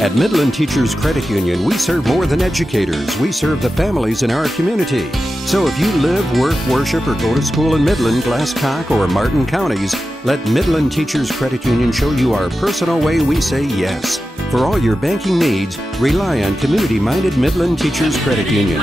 At Midland Teachers Credit Union, we serve more than educators. We serve the families in our community. So if you live, work, worship, or go to school in Midland, Glasscock, or Martin counties, let Midland Teachers Credit Union show you our personal way we say yes. For all your banking needs, rely on community minded Midland Teachers Credit Union.